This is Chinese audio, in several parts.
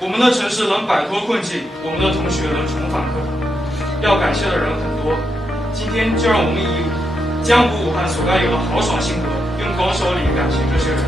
我们的城市能摆脱困境，我们的同学能重返课堂。要感谢的人很多，今天就让我们以江湖武汉所该有的豪爽性格，用拱手礼感谢这些人。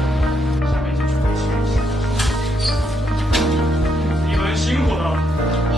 下面就去学习。你们辛苦了，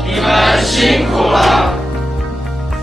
你们辛苦了。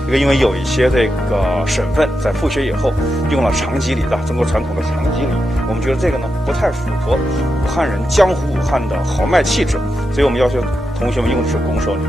这个因为有一些这个省份在复学以后用了长吉礼的中国传统的长吉礼，我们觉得这个呢不太符合武汉人江湖武汉的豪迈气质，所以我们要求同学们用的是拱手礼。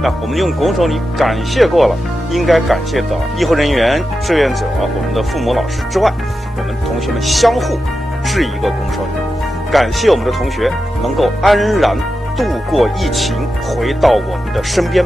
那我们用拱手礼感谢过了应该感谢的医护人员、志愿者、我们的父母老师之外，我们同学们相互致一个拱手礼，感谢我们的同学能够安然度过疫情，回到我们的身边。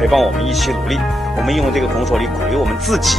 陪伴我们一起努力，我们用这个拱手礼鼓励我们自己，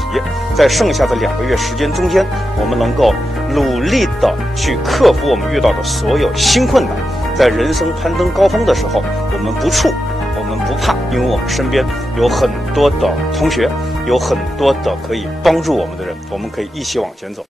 在剩下的两个月时间中间，我们能够努力的去克服我们遇到的所有新困难，在人生攀登高峰的时候，我们不怵，我们不怕，因为我们身边有很多的同学，有很多的可以帮助我们的人，我们可以一起往前走。